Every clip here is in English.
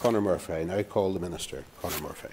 Conor Murphy. I now call the Minister, Conor Murphy.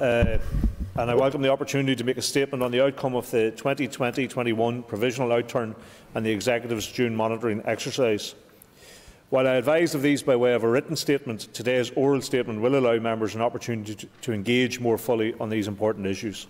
Uh, and I welcome the opportunity to make a statement on the outcome of the 2020-21 provisional outturn and the Executive's June monitoring exercise. While I advise of these by way of a written statement, today's oral statement will allow members an opportunity to engage more fully on these important issues.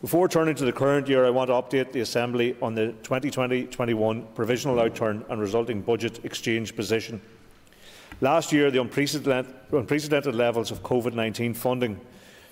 Before turning to the current year, I want to update the Assembly on the 2020-21 provisional outturn and resulting budget exchange position. Last year, the unprecedented, levels of COVID-19 funding,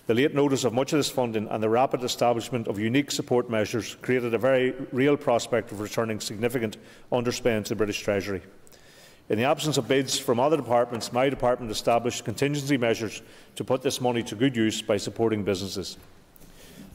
the late notice of much of this funding and the rapid establishment of unique support measures created a very real prospect of returning significant underspend to the British Treasury. In the absence of bids from other departments, my department established contingency measures to put this money to good use by supporting businesses.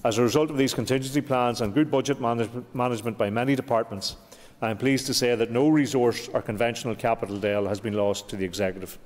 As a result of these contingency plans and good budget manage management by many departments, I am pleased to say that no resource or conventional capital DEL has been lost to the Executive.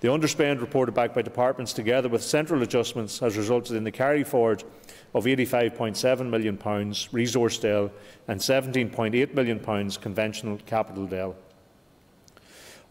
The underspend reported back by departments, together with central adjustments, has resulted in the carry forward of £85.7 million resource DEL and £17.8 million conventional capital DEL.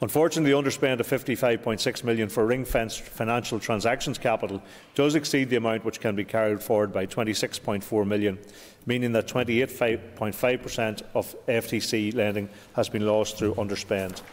Unfortunately, the underspend of £55.6 million for ring-fenced financial transactions capital does exceed the amount which can be carried forward by £26.4 million, meaning that 28.5% of FTC lending has been lost through underspend.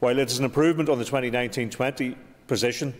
While it is an improvement on the 2019-20 position,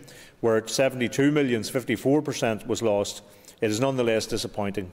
where 72 million's 54% was lost, it is nonetheless disappointing.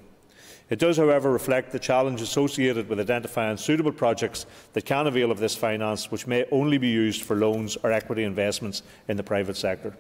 It does, however, reflect the challenge associated with identifying suitable projects that can avail of this finance, which may only be used for loans or equity investments in the private sector.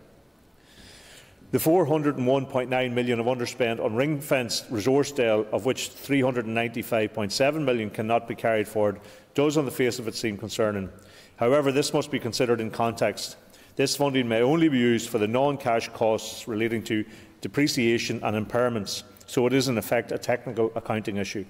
The 401.9 million of underspend on ring-fenced resource DEL, of which 395.7 million cannot be carried forward, does on the face of it seem concerning. However, this must be considered in context. This funding may only be used for the non-cash costs relating to depreciation and impairments so it is in effect a technical accounting issue.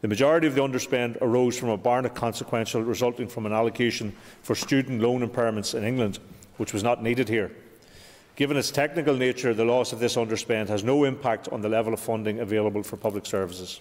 The majority of the underspend arose from a Barnett consequential resulting from an allocation for student loan impairments in England, which was not needed here. Given its technical nature, the loss of this underspend has no impact on the level of funding available for public services.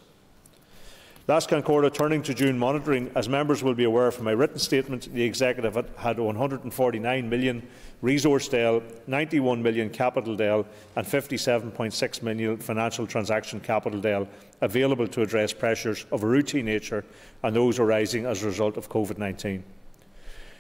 Last Concordia, turning to June monitoring, as members will be aware from my written statement, the Executive had 149 million resource DEL, 91 million capital DEL and 57.6 million financial transaction capital DEL available to address pressures of a routine nature and those arising as a result of COVID-19.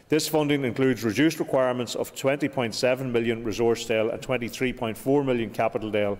This funding includes reduced requirements of 20.7 million resource DEL and 23.4 million capital DEL.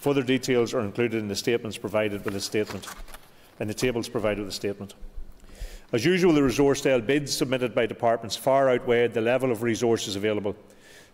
Further details are included in the statements provided with the statement in the tables provided with the statement. As usual, the resource style bids submitted by departments far outweighed the level of resources available.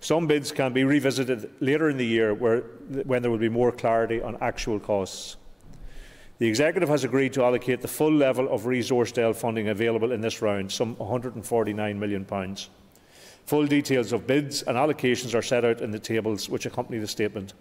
Some bids can be revisited later in the year where, when there will be more clarity on actual costs. The Executive has agreed to allocate the full level of resource style funding available in this round, some £149 million. Full details of bids and allocations are set out in the tables which accompany the statement.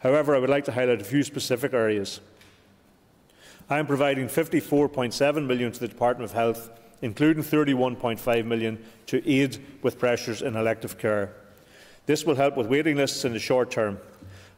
However, I would like to highlight a few specific areas. I am providing £54.7 million to the Department of Health, including £31.5 million to aid with pressures in elective care. This will help with waiting lists in the short term.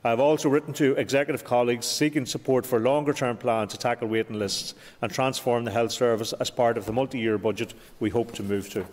I have also written to executive colleagues seeking support for a longer-term plan to tackle waiting lists and transform the health service as part of the multi-year budget we hope to move to.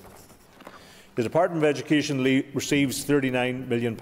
The Department of Education receives £39 million.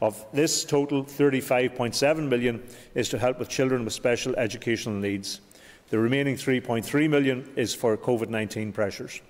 Of this total, 35.7 million is to help with children with special educational needs. The remaining 3.3 million is for COVID-19 pressures.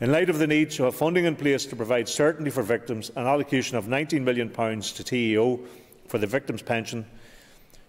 In light of the need to have funding in place to provide certainty for victims, an allocation of £19 million to TEO for the victims' pension,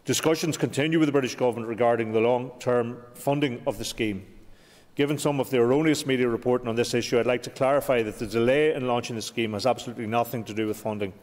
discussions continue with the British Government regarding the long-term funding of the scheme. Given some of the erroneous media reporting on this issue, I'd like to clarify that the delay in launching the scheme has absolutely nothing to do with funding.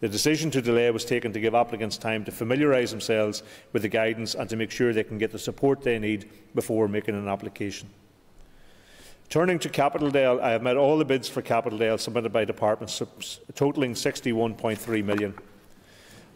The decision to delay was taken to give applicants time to familiarise themselves with the guidance and to make sure they can get the support they need before making an application. Turning to Capital DEL, I have met all the bids for Capital DEL submitted by departments, totalling 61.3 million.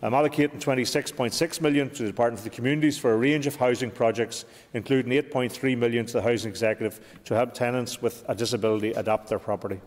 I'm allocating 26.6 million to the Department for the Communities for a range of housing projects, including 8.3 million to the Housing Executive to help tenants with a disability adapt their property.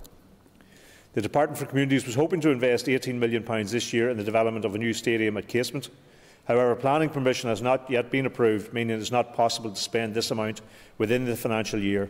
The Department for Communities was hoping to invest £18 million this year in the development of a new stadium at Casement. However, planning permission has not yet been approved, meaning it is not possible to spend this amount within the financial year.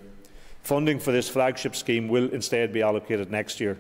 Funding for this flagship scheme will instead be allocated next year.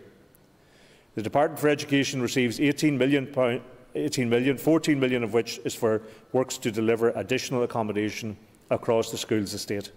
The Department for Education receives £18 million, 18 million, 14 million of which is for works to deliver additional accommodation across the school's estate.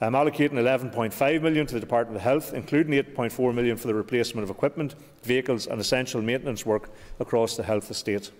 I'm allocating 11.5 million to the Department of Health, including 8.4 million for the replacement of equipment, vehicles and essential maintenance work across the health estate.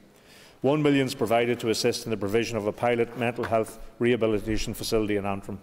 1 million is provided to assist in the provision of a pilot mental health rehabilitation facility in Antrim.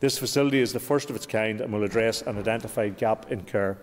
This facility is the first of its kind and will address an identified gap in care.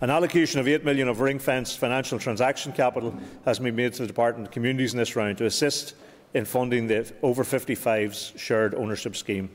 An allocation of 8 million of ring-fenced financial transaction capital has been made to the Department of Communities in this round to assist in funding the over 55s shared ownership scheme.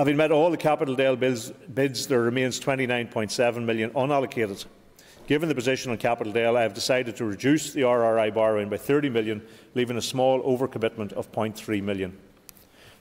Having met all the Capital DEL bids, bids there remains 29.7 million unallocated. Given the position on Capital DEL, I have decided to reduce the RRI borrowing by 30 million, leaving a small overcommitment of 0.3 million.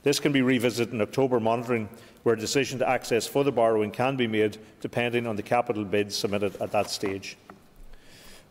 This can be revisited in October monitoring, where a decision to access further borrowing can be made depending on the capital bids submitted at that stage.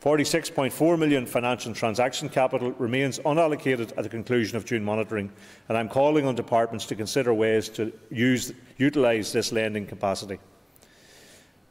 46.4 million financial transaction capital remains unallocated at the conclusion of June monitoring, and I am calling on departments to consider ways to use, utilise this lending capacity.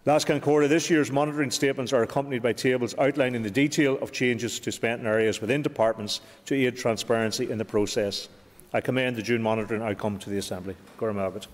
Last Concordia, this year's monitoring statements are accompanied by tables outlining the detail of changes to spent areas within departments to aid transparency in the process. I commend the June monitoring outcome to the Assembly. Guramagat.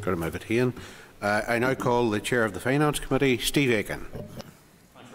Guramagat uh, I now call the Chair of the Finance Committee, Steve Aiken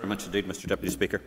very much indeed, Mr Deputy Speaker.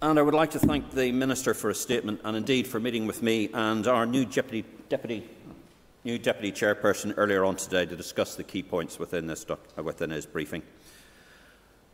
And I would like to thank the Minister for his statement and indeed for meeting with me and our new Deputy, Deputy, new Deputy Chairperson earlier on today to discuss the key points within, this uh, within his briefing.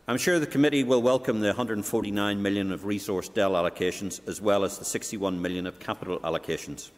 I'm sure the committee will welcome the 149 million of resource DEL allocations as well as the 61 million of capital allocations,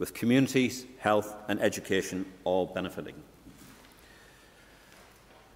with communities, health and education all benefiting.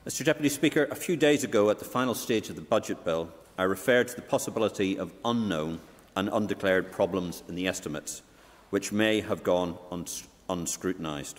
Mr Deputy Speaker, a few days ago at the final stage of the budget bill, I referred to the possibility of unknown and undeclared problems in the estimates, which may have gone uns unscrutinised.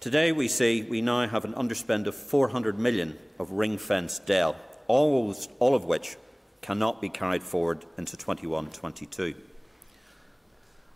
Today we see we now have an underspend of 400 million of ring-fenced DEL, almost all of which cannot be carried forward into 21-22.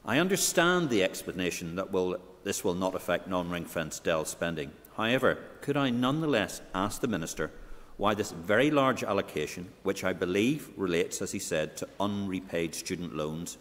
I understand the explanation that will, this will not affect non-ring-fenced DEL spending, However, could I nonetheless ask the Minister why this very large allocation, which I believe relates, as he said, to unrepaid student loans,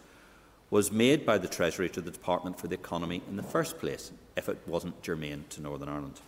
was made by the Treasury to the Department for the Economy in the first place, if it wasn't germane to Northern Ireland.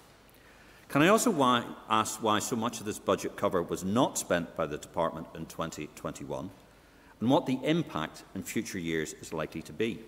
Can I also why, ask why so much of this budget cover was not spent by the Department in 2021 and what the impact in future years is likely to be?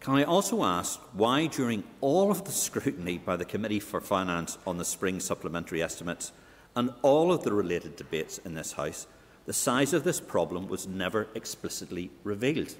Can I also ask why, during all of the scrutiny by the Committee for Finance on the spring supplementary estimates and all of the related debates in this House, the size of this problem was never explicitly revealed?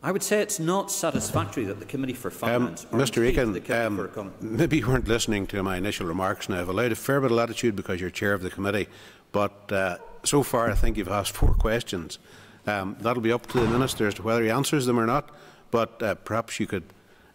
I would say it's not satisfactory that the Committee for um, Finance... Um, Mr Aiken, um, maybe you weren't listening to my initial remarks now. I've allowed a fair bit of latitude because you're chair of the committee, but uh, so far I think you've asked four questions. Um, that'll be up to the Minister as to whether he answers them or not but uh, perhaps you could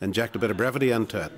inject a bit of brevity into it.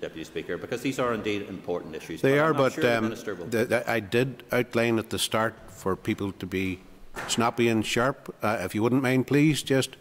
Deputy Speaker, because these are indeed important issues. They are, but sure um, the the, I did outline at the start for people to be snappy and sharp. Uh, if you wouldn't mind, please, just.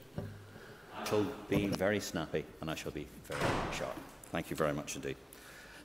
I shall be very snappy and I shall be very sharp. Thank you very much indeed.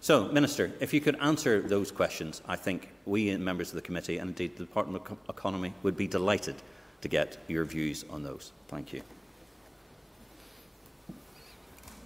So, Minister, if you could answer those questions, I think we members of the committee and indeed the Department of Economy would be delighted to get your views on those. Thank you.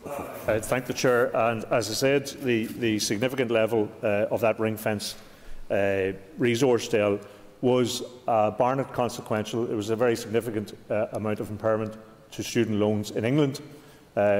Uh, thank the Chair. And as I said, the, the significant level uh, of that ring fence uh, resource DEL was uh, Barnett consequential. It was a very significant uh, amount of impairment to student loans in England,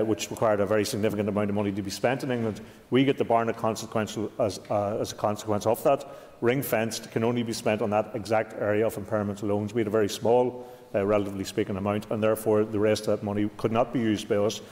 which required a very significant amount of money to be spent in England. We get the Barnett consequential as, as a consequence of that. Ring fenced can only be spent on that exact area of impairment to loans. We had a very small, relatively speaking, amount, and therefore the rest of that money could not be used by us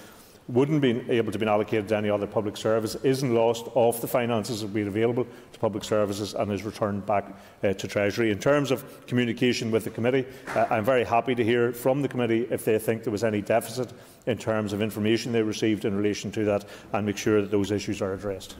wouldn't be able to be allocated to any other public service isn't lost off the finances that will be available to public services and is returned back uh, to Treasury. In terms of communication with the committee, uh, I'm very happy to hear from the committee if they think there was any deficit in terms of information they received in relation to that and make sure that those issues are addressed.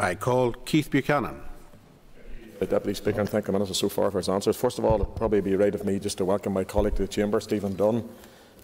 I call Keith Buchanan. The Deputy Speaker, and thank the Minister so far for his answers. First of all, it would probably be right of me just to welcome my colleague to the Chamber, Stephen Dunn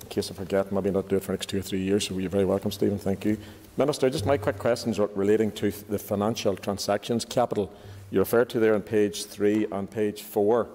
in case I forget, maybe not do it for the next two or three years. So you're very welcome, Stephen. Thank you. Minister, just my quick questions relating to the financial transactions capital. You referred to there on page three and page four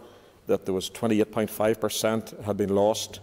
that there was 28.5% had been lost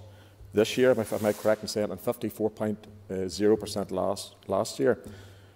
this year, if I'm correct in saying, and 54.0% last, last year.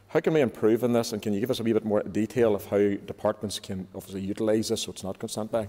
How can we improve on this, and can you give us a wee bit more detail of how departments can obviously utilise this so it's not consent back?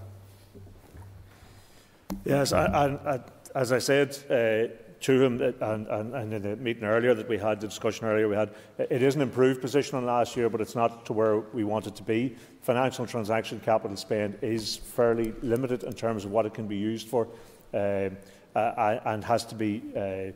Yes, I, I, as I said uh, to him uh, and, and, and, in the meeting earlier that we had, the discussion earlier we had, it is an improved position on last year, but it's not to where we want it to be. Financial transaction capital spend is fairly limited in terms of what it can be used for, uh, uh, and has to be uh,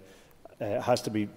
uh, has to be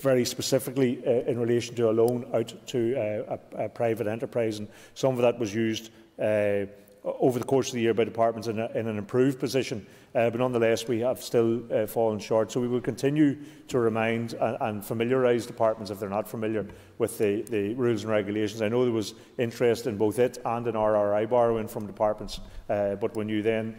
very specifically uh, in relation to a loan out to uh, a, a private enterprise, and some of that was used uh, over the course of the year by departments in, a, in an improved position. Uh, but nonetheless, we have still uh, fallen short. So we will continue to remind and, and familiarise departments, if they're not familiar with the, the rules and regulations. I know there was interest in both it and in RRI borrowing from departments, uh, but when you then,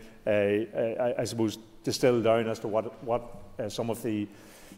I, I suppose, distill down as to what, what some of the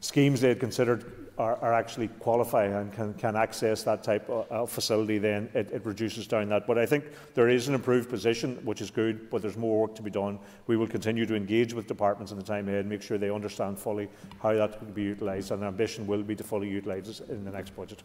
schemes they had considered are, are actually qualifying and can, can access that type of, of facility, then it, it reduces down that. But I think there is an improved position, which is good, but there's more work to be done. We will continue to engage with departments in the time ahead, make sure they understand fully how that can be utilised, and our ambition will be to fully utilise it in the next budget.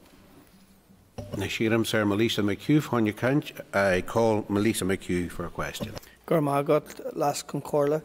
Nashiram Sir Maolíosa McHugh, on your I call Maolíosa McHugh for a question. Gormagot, Las Concorla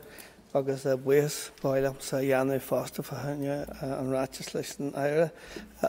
agus a buas bailach sa dhéanú fásta fahanne an ráis leis an éire.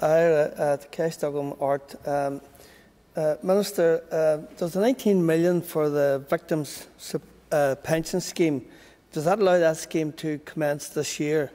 Éire ceist agam art. Um, uh, Minister, uh, there's the 19 million for the victims uh, pension scheme. Does that allow that scheme to commence this year?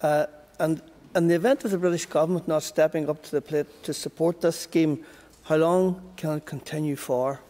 Uh, and in the event of the British government not stepping up to the plate to support this scheme, how long can it continue for?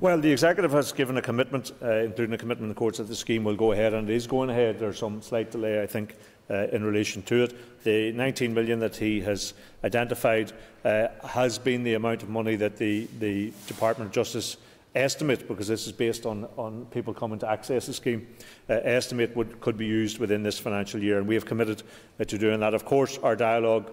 Well, the Executive has given a commitment, uh, including a commitment in the courts, that the scheme will go ahead, and it is going ahead. There's some slight delay, I think, uh, in relation to it. The 19 million that he has identified uh, has been the amount of money that the, the Department of Justice estimate, because this is based on, on people coming to access the scheme, uh, estimate would, could be used within this financial year, and we have committed uh, to doing that. Of course, our dialogue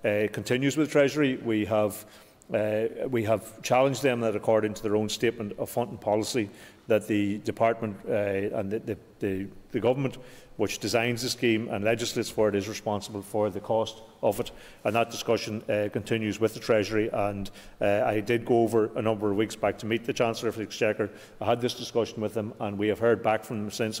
uh, continues with Treasury. We have uh, we have challenged them that according to their own statement of funding policy that the department uh, and the, the, the, the government which designs the scheme and legislates for it is responsible for the cost of it. And that discussion uh, continues with the Treasury. And uh, I did go over a number of weeks back to meet the Chancellor of the Exchequer. I had this discussion with them, and we have heard back from them since,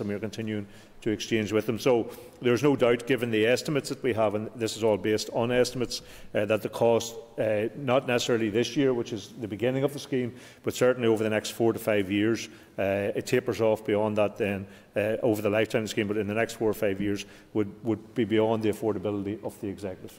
and we are continuing to exchange with them. So there's no doubt, given the estimates that we have, and this is all based on estimates, uh, that the cost, uh, not necessarily this year, which is the beginning of the scheme, but certainly over the next four to five years, uh, it tapers off beyond that then uh, over the lifetime of the scheme, but in the next four or five years would, would be beyond the affordability of the executive.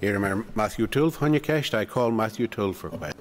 Here, Matthew O'Toole, Honeycast. I call Matthew O'Toole for question.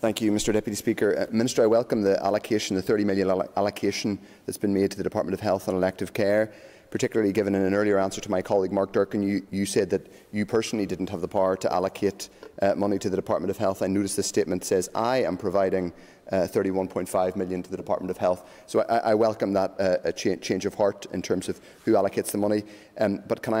Thank you, Mr Deputy Speaker. Uh, Minister, I welcome the allocation, the 30 million allocation that's been made to the Department of Health and Elective Care, particularly given in an earlier answer to my colleague Mark Durkan, you, you said that you personally didn't have the power to allocate uh, money to the Department of Health. I noticed this statement says, I am providing uh, 31.5 million to the Department of Health. So I, I welcome that uh, cha change of heart in terms of who allocates the money. Um, but can I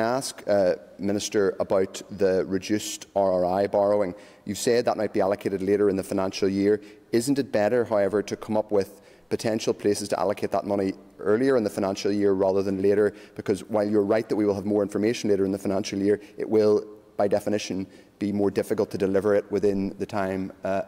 ask, uh, Minister, about the reduced RRI borrowing? You've said that might be allocated later in the financial year. Isn't it better, however, to come up with potential places to allocate that money earlier in the financial year rather than later? Because while you're right that we will have more information later in the financial year, it will, by definition, be more difficult to deliver it within the time uh,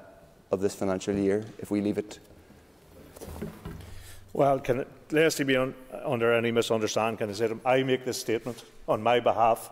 of this financial year if we leave it? Well, can it, lest he be un, under any misunderstanding, can I say I make this statement on my behalf.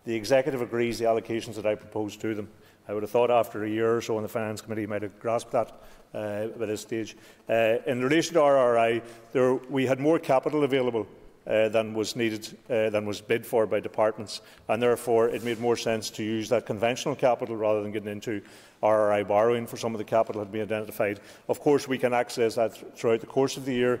The executive agrees the allocations that I propose to them. I would have thought after a year or so in the Finance Committee might have grasped that uh, by this stage. Uh, in relation to RRI, there, we had more capital available uh, than was needed, uh, than was bid for by departments, and therefore it made more sense to use that conventional capital rather than getting into RRI borrowing for some of the capital had been identified. Of course, we can access that throughout the course of the year,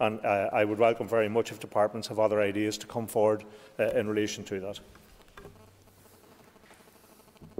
and uh, I would welcome very much if departments have other ideas to come forward uh, in relation to that.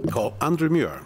Call Andrew Muir.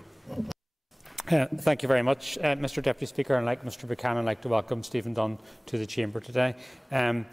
Uh, thank you very much, uh, Mr Deputy Speaker. And like Mr Buchanan, I'd like to welcome Stephen Dunn to the Chamber today. Um,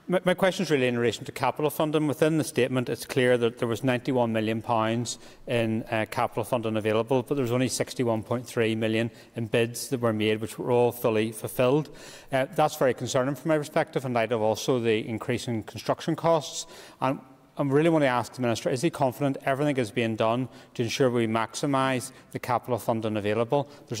My, my question is really in relation to capital funding. Within the statement, it's clear that there was £91 million pounds in uh, capital funding available, but there was only £61.3 million in bids that were made, which were all fully fulfilled. Uh, that's very concerning from my perspective, in light of also the increase in construction costs. And I really want to ask the Minister, is he confident everything is being done to ensure we maximise the capital funding available? There's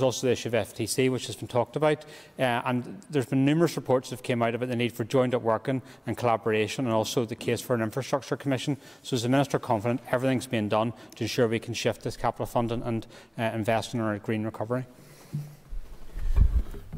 also the issue of FTC, which has been talked about, uh, and there's been numerous reports that have come out about the need for joined up working and collaboration, and also the case for an infrastructure commission. So is the Minister confident everything's being done to ensure we can shift this capital funding and uh, invest in our green recovery?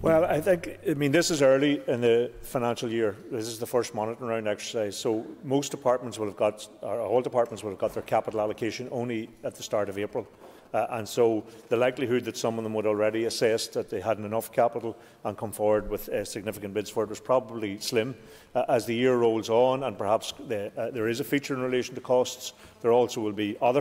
Well, I think, I mean, this is early in the financial year. This is the first monitoring round exercise. So most departments will have got, or all departments will have got their capital allocation only at the start of April. Uh, and so the likelihood that some of them would already assess that they hadn't enough capital and come forward with uh, significant bids for it was probably slim. Uh, as the year rolls on, and perhaps the, uh, there is a feature in relation to costs, there also will be other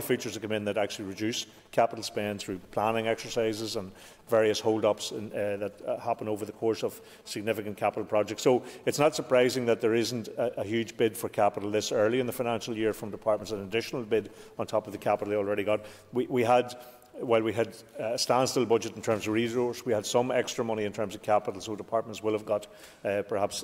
features that come in that actually reduce capital spend through planning exercises and various hold-ups uh, that uh, happen over the course of significant capital projects. So it's not surprising that there isn't a, a, huge bid for capital this early in the financial year from departments, an additional bid on top of the capital they already got. We, we had while we had a standstill budget in terms of resource, we had some extra money in terms of capital, so departments will have got uh, perhaps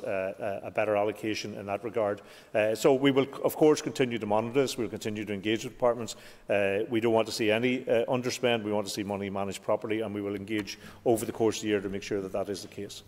uh, a better allocation in that regard. Uh, so we will, of course, continue to monitor this. We will continue to engage with departments. Uh, we don't want to see any uh, underspend. We want to see money managed properly, and we will engage over the course of the year to make sure that that is the case.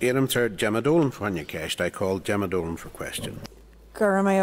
Éanam tar Gemma Dolan fanne ceist, I called Gemma Dolan for question. Gurma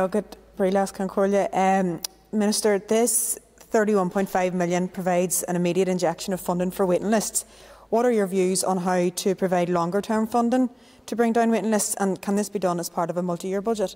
um, Minister, this 31.5 million provides an immediate injection of funding for waiting lists. What are your views on how to provide longer term funding to bring down waiting lists and can this be done as part of a multi-year budget?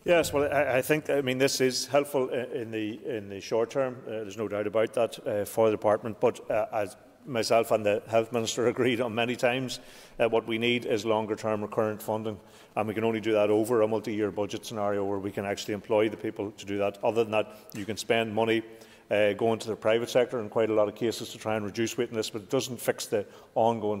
Yes, well, I, I, think I mean this is helpful in the in the short term. Uh, there's no doubt about that uh, for the department. But uh, as myself and the health minister agreed on many times, uh, what we need is longer term recurrent funding and we can only do that over a multi-year budget scenario where we can actually employ the people to do that. Other than that, you can spend money uh, going to the private sector in quite a lot of cases to try and reduce waiting lists, but it doesn't fix the ongoing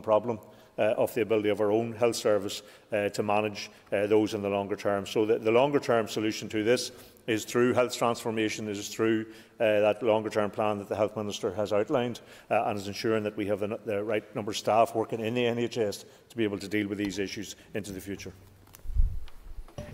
problem. Uh, of the ability of our own health service uh, to manage uh, those in the longer term. So the, the longer term solution to this is through health transformation, is through uh, that longer-term plan that the Health Minister has outlined uh, and is ensuring that we have the, the right number of staff working in the NHS to be able to deal with these issues into the future.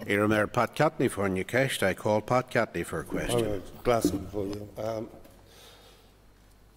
Era Pat Catney for New Cash. I call Pat Catney for a question. Glasgow for you. Um,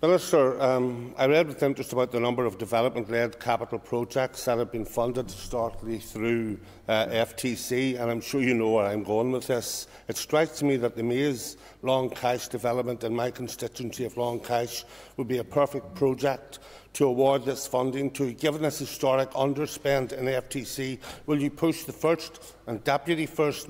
Minister, um, I read with interest about the number of development-led capital projects that have been funded historically through uh, FTC, and I'm sure you know where I'm going with this. It strikes me that the Maze Long Kesh development in my constituency of Long Cash would be a perfect project to award this funding to. Given this historic underspend in FTC, will you push the First and Deputy First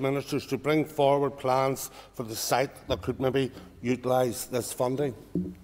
Ministers to bring forward plans for the site that could maybe utilise this funding?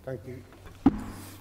Thank you.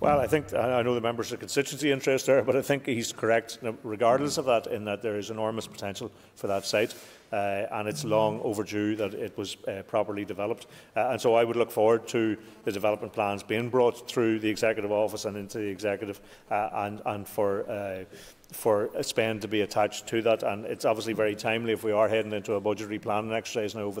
Well, I think I know the members of constituency interest there, but I think he's correct, regardless of that, in that there is enormous potential for that site, uh, and it's long overdue that it was uh, properly developed. Uh, and so I would look forward to the development plans being brought through the executive office and into the executive, uh, and and for. Uh, for spend to be attached to that, and it's obviously very timely if we are heading into a budgetary planning exercise now over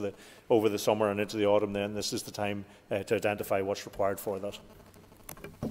the over the summer and into the autumn. Then this is the time uh, to identify what's required for that.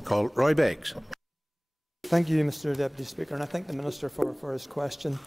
Call Roy Beggs. Thank you, Mr Deputy Speaker, and I thank the Minister for, for his question,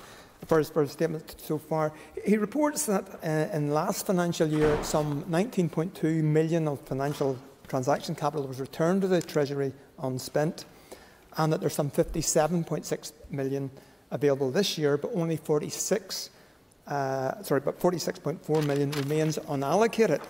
for his, for his statement so far. He reports that uh, in last financial year, some 19.2 million of financial transaction capital was returned to the Treasury unspent, and that there's some 57.6 million available this year, but only 46 uh, sorry, but 46.4 million remains unallocated.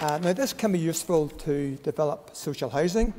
Uh, now, this can be useful to develop social housing.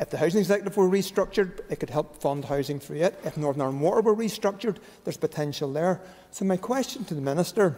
If the housing executive were restructured, it could help fund housing through it. If Northern Ireland Water were restructured, there's potential there. So, my question to the Minister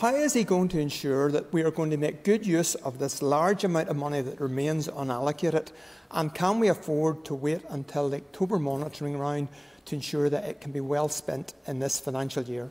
how is he going to ensure that we are going to make good use of this large amount of money that remains unallocated? And can we afford to wait until the October monitoring round to ensure that it can be well spent in this financial year?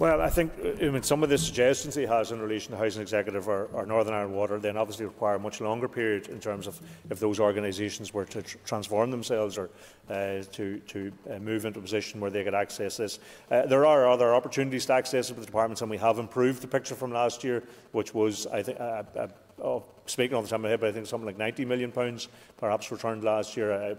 Well, I think I mean, some of the suggestions he has in relation to Housing Executive or, or Northern Ireland Water then obviously require a much longer period in terms of if those organisations were to tr transform themselves or uh, to, to uh, move into a position where they could access this. Uh, there are other opportunities to access it with the departments and we have improved the picture from last year, which was, I think, uh, uh, oh, speaking off the top of my head, but I think something like £90 million pounds perhaps returned last year, uh,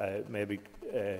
uh, maybe uh,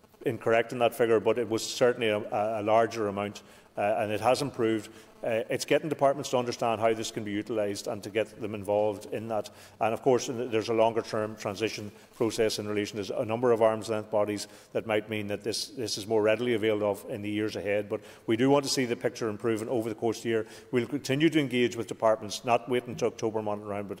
incorrect in that figure, but it was certainly a, a larger amount uh, Uh, and it has improved. Uh, it's getting departments to understand how this can be utilised and to get them involved in that. And of course, there's a longer term transition process in relation to a number of arm's length bodies that might mean that this, this is more readily availed of in the years ahead. But we do want to see the picture improving over the course of the year. We'll continue to engage with departments, not wait until October month around, but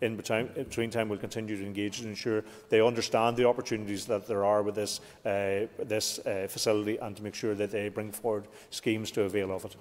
in between, in between time we'll continue to engage to ensure they understand the opportunities that there are with this, uh, this uh, facility and to make sure that they bring forward schemes to avail of it.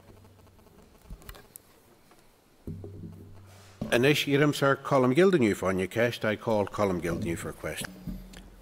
Anish Iram sir Colm Gildernew for your cash. I called Colm Gildernew for a question.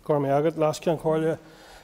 Gormy Agat, last can call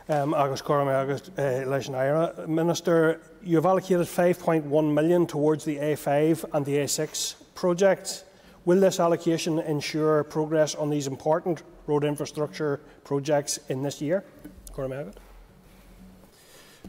um, agus Gormy Agat, uh, Leis Ira. Minister, you have allocated 5.1 million towards the A5 and the A6 projects. Will this allocation ensure progress on these important road infrastructure projects in this year? Agat.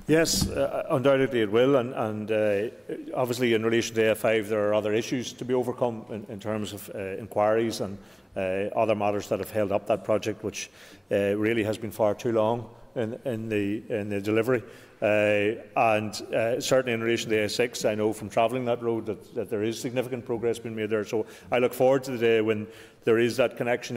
Yes, uh, undoubtedly it will, and, and uh, obviously in relation to A5 there are other issues to be overcome in, in terms of uh, inquiries and uh, other matters that have held up that project, which uh, really has been far too long in, in, the, in the delivery. Uh, and uh, certainly in relation to the A6, I know from travelling that road that, that there is significant progress being made there. So I look forward to the day when there is that connection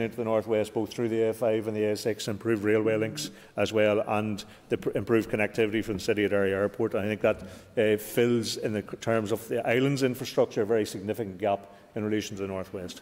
into the northwest, both through the A5 and the A6, improved railway links as well, and the improved connectivity from the city at Derry Airport. I think that uh, fills, in the terms of the island's infrastructure, a very significant gap in relation to the northwest.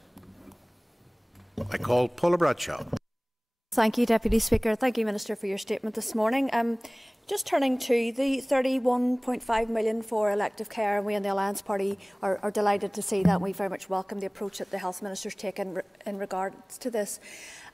I call Paula Bradshaw. Thank you, Deputy Speaker. Thank you, Minister, for your statement this morning. Um, just turning to the 31.5 million for elective care, and we in the Alliance Party are, are delighted to see that. We very much welcome the approach that the Health Minister's taken in, regards to this.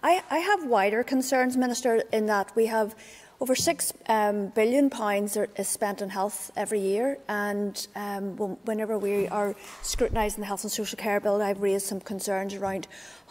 I, I have wider concerns, Minister, in that we have over six um, billion pounds is spent on health every year, and um, whenever we are scrutinising the health and social care bill, I've raised some concerns around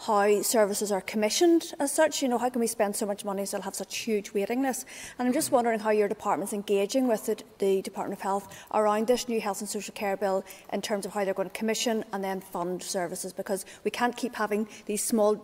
how services are commissioned as such. You know, how can we spend so much money and still have such huge waiting lists? And I'm just wondering how your department's engaging with the, the Department of Health around this new health and social care bill in terms of how they're going to commission and then fund services, because we can't keep having these small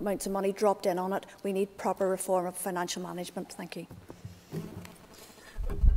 amounts of money dropped in on it. We need proper reform of financial management. Thank you.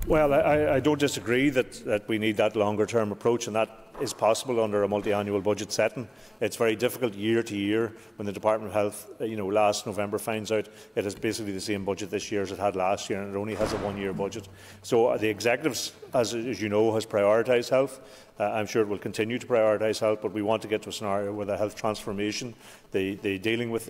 Well, I, I don't disagree that, that we need that longer term approach, and that is possible under a multi-annual budget setting. It's very difficult year to year when the Department of Health, uh, you know, last November finds out it has basically the same budget this year as it had last year, and it only has a one-year budget. So uh, the executives, as, as you know, has prioritised health. Uh, I'm sure it will continue to prioritise health, but we want to get to a scenario where the health transformation, the, the dealing with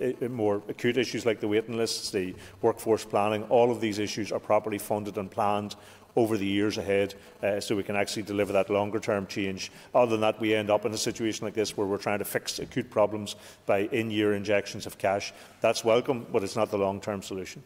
uh, more acute issues like the waiting lists, the workforce planning, all of these issues are properly funded and planned over the years ahead uh, so we can actually deliver that longer term change. Other than that, we end up in a situation like this where we're trying to fix acute problems by in year injections of cash. That's welcome, but it's not the long term solution.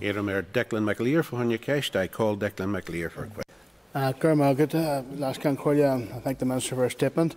Éidir Declan McAleer for your cash. I call Declan McAleer for a question. Uh, Gurmagad, uh, last can call you. I thank the Minister for her statement.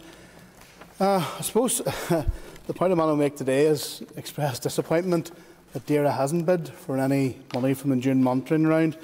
Uh, I suppose the point I want to make today is express disappointment that DAERA hasn't bid for any money from the June monitoring round.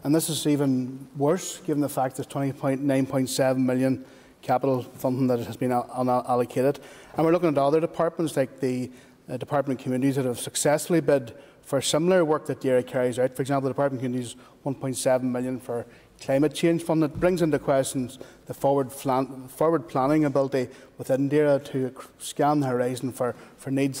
And this is even worse given the fact that there's 29.7 million capital funding that has been unallocated. And we're looking at other departments like the uh, Department of Communities that have successfully bid for similar work that DAERA carries out. For example, the Department of Communities 1.7 million for climate change fund. It brings into question the forward, forward planning ability within DAERA to scan the horizon for, for needs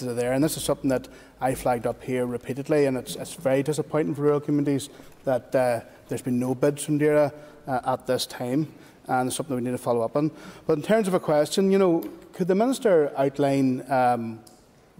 that are there. And this is something that I flagged up here repeatedly, and it's, it's very disappointing for rural communities that uh, there's been no bids from DAERA uh, at this time, and it's something we need to follow up on. But in terms of a question, you know, could the Minister outline um,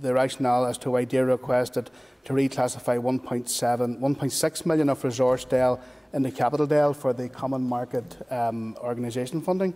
the rationale as to why DAERA requested to reclassify 1.7, 1.6 million of resource DEL into capital DEL for the Common Market um, Organisation funding?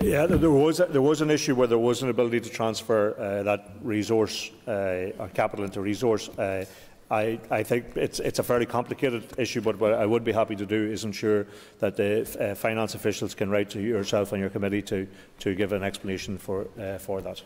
Yeah, there was there was an issue where there was an ability to transfer uh, that resource uh, or capital into resource. Uh, I, I think it's, it's a fairly complicated issue, but what I would be happy to do is ensure that the uh, finance officials can write to yourself and your committee to, to give an explanation for, uh, for that.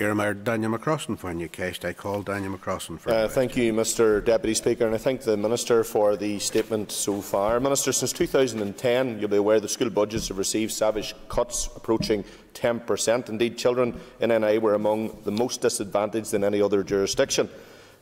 Irma Daniel McCrossan for you cast. I call Daniel McCrossan for. Uh, thank you, Mr. Deputy Speaker, and I thank the Minister for the statement so far. Minister, since 2010, you'll be aware the school budgets have received savage cuts approaching 10%. Indeed, children in NI were among the most disadvantaged in any other jurisdiction.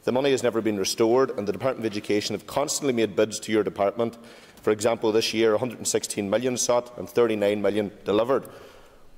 The money has never been restored, and the Department of Education have constantly made bids to your department. For example, this year, 116 million sought and 39 million delivered.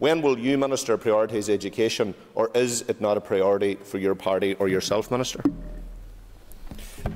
When will you, Minister, prioritise education, or is it not a priority for your party or yourself, Minister?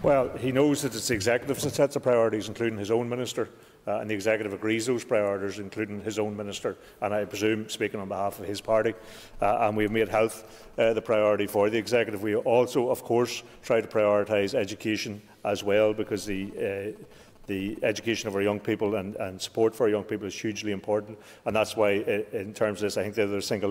Well, he knows that it's the executive that sets the priorities, including his own minister, uh, and the executive agrees those priorities, including his own minister, and I presume speaking on behalf of his party. Uh, and we've made health uh, the priority for the executive. We also, of course, try to prioritise education as well, because the uh, the education of our young people and, and support for our young people is hugely important. And that's why, in terms of this, I think they're the single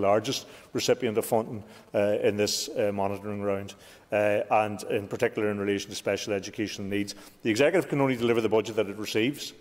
largest recipient of funding uh, in this uh, monitoring round. Uh, and in particular in relation to special education needs. The executive can only deliver the budget that it receives.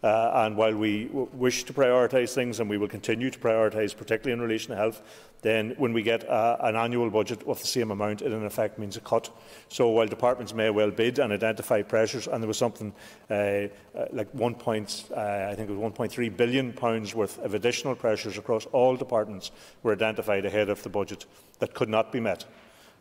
Uh, and while we wish to prioritise things, and we will continue to prioritise, particularly in relation to health, then when we get uh, an annual budget of the same amount, it in effect means a cut. So while departments may well bid and identify pressures, and there was something uh, uh like 1. Point, uh, I think it was 1.3 billion pounds worth of additional pressures across all departments were identified ahead of the budget that could not be met.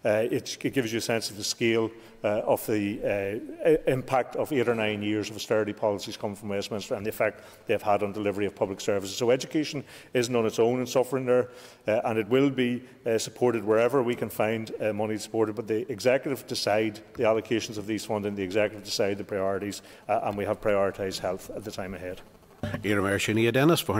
Uh, it, it, gives you a sense of the scale uh, of the uh, impact of eight or nine years of austerity policies coming from Westminster and the effect they have had on delivery of public services. So education isn't on its own and suffering there, and it will be supported wherever we can find money to support it. But the executive decide the allocations of these funding, the executive decide the priorities, and we have prioritised health at the time ahead. Iramar Sinead Ennis for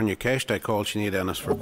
your cash. I call Sinead Ennis for.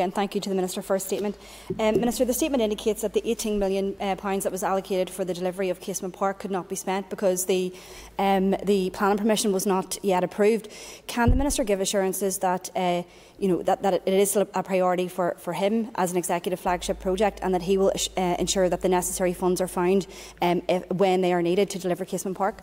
And thank you to the Minister for his statement. Um, Minister, the statement indicates that the £18 million uh, that was allocated for the delivery of Casement Park could not be spent because the, um, the planning permission was not yet approved. Can the Minister give assurances that, uh, you know, that, that it is a priority for, for him as an executive flagship project and that he will uh, ensure that the necessary funds are found um, if, when they are needed to deliver Casement Park?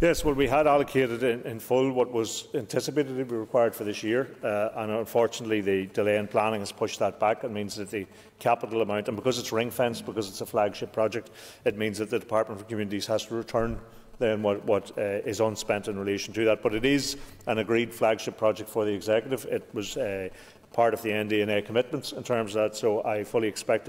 Yes, well, we had allocated in, in, full what was anticipated to be required for this year, uh, and unfortunately, the delay in planning has pushed that back. It means that the capital amount, and because it's ring fenced, because it's a flagship project, it means that the Department for Communities has to return then what, what uh, is unspent in relation to that. But it is an agreed flagship project for the executive. It was uh, part of the NDNA commitments in terms of that. So I fully expect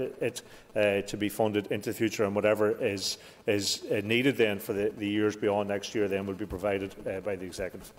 it, it uh, to be funded into the future, and whatever is is uh, needed then for the, the, years beyond next year, then will be provided uh, by the executive.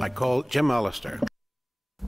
I call Jim Allister.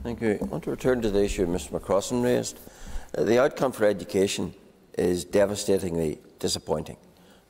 Thank you. I want to return to the issue Mr McCrossan raised. Uh, the outcome for education is devastatingly disappointing.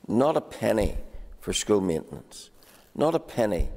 Not a penny for school maintenance, not a penny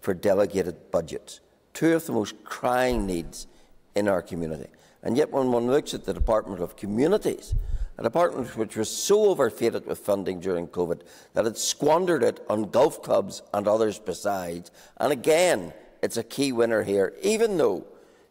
for delegated budgets two of the most crying needs in our community. And yet, when one looks at the Department of Communities, a department which was so overfeited with funding during COVID that it squandered it on golf clubs and others besides, and again, it's a key winner here, even though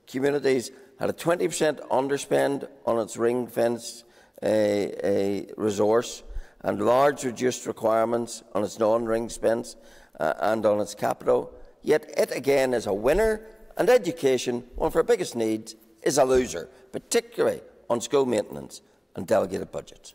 communities had a 20% underspend on its ring fence uh, uh, resource and large reduced requirements on its non-ring fence uh, and on its capital. Yet it again is a winner, and education, one of our biggest needs, is a loser, particularly on school maintenance and delegated budgets.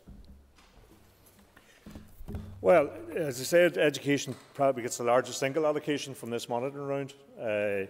Well, as I said, education probably gets the largest single allocation from this monitoring round. Uh,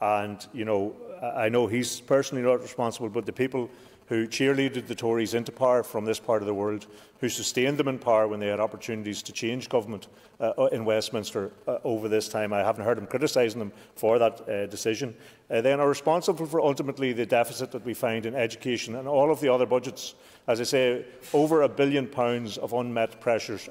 and, you know, I know he's personally not responsible, but the people who cheerleaded the Tories into power from this part of the world, who sustained them in power when they had opportunities to change government uh, uh in Westminster uh, over this time. I haven't heard them criticising them for that uh, decision. Uh, then are responsible for ultimately the deficit that we find in education and all of the other budgets. As I say, over a billion pounds of unmet pressures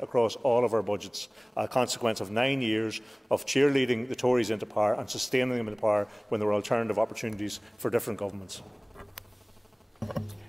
across all of our budgets, a consequence of nine years of cheerleading the Tories into power and sustaining them in power when there were alternative opportunities for different governments.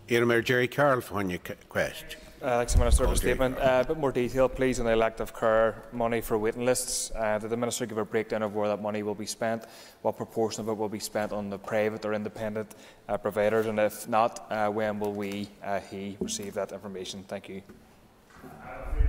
Iramir Gerry Carroll for your question. Uh, thanks, Minister, for the statement. Uh, a bit more detail, please, on the elective care money for waiting lists. Uh, did the Minister give a breakdown of where that money will be spent? What proportion of it will be spent on the private or independent uh, providers? And if not, uh, when will we, uh, he, receive that information? Thank you.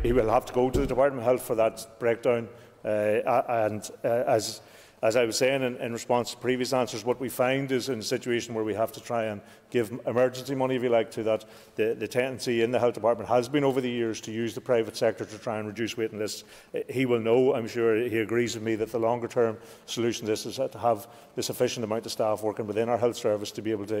He will have to go to the Department of Health for that breakdown. Uh, and uh, as as I was saying in, in response to previous answers, what we find is in a situation where we have to try and give emergency money, if you like, to that, the, the tendency in the health department has been over the years to use the private sector to try and reduce waiting lists. Eh, he will know, I'm sure he agrees with me, that the longer term solution to this is to have the sufficient amount of staff working within our health service to be able to,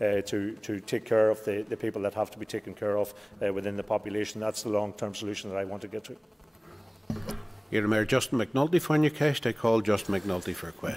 uh, to, to take care of the, the people that have to be taken care of uh, within the population. That's the long term solution that I want to get to. Your Mayor Justin McNulty for cast. I call Justin McNulty for a question.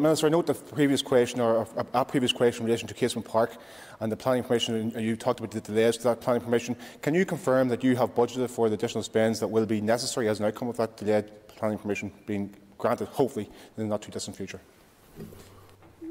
Minister, I note the previous question or a previous question in relation to Casement Park and the planning permission. You talked about the delays to that planning permission. Can you confirm that you have budgeted for the additional spends that will be necessary as an outcome of that delayed planning permission being granted, hopefully, in the not too distant future?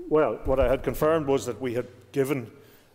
Well, what I had confirmed was that we had given,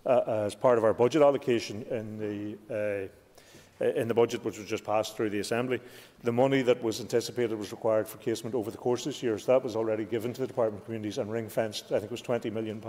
uh, as part of our budget allocation in the uh, in the budget which was just passed through the Assembly. The money that was anticipated was required for casement over the course of this year, so that was already given to the Department of Communities and ring-fenced, I think it was £20 million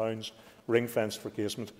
ring-fenced for casement.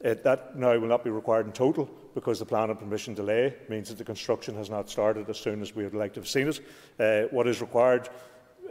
It, that now will not be required in total because the plan and permission delay means that the construction has not started as soon as we would like to have seen it. Uh, what is required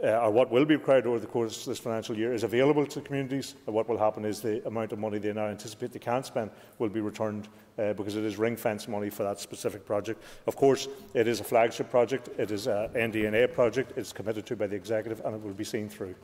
uh, or what will be required over the course of this financial year is available to communities. And what will happen is the amount of money they now anticipate they can spend will be returned uh, because it is ring fence money for that specific project. Of course, it is a flagship project, it is an NDNA project, it's committed to by the Executive and it will be seen through.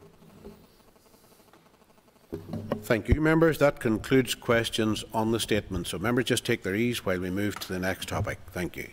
Thank you, members. That concludes questions on the statement. So members just take their ease while we move to the next topic. Thank you.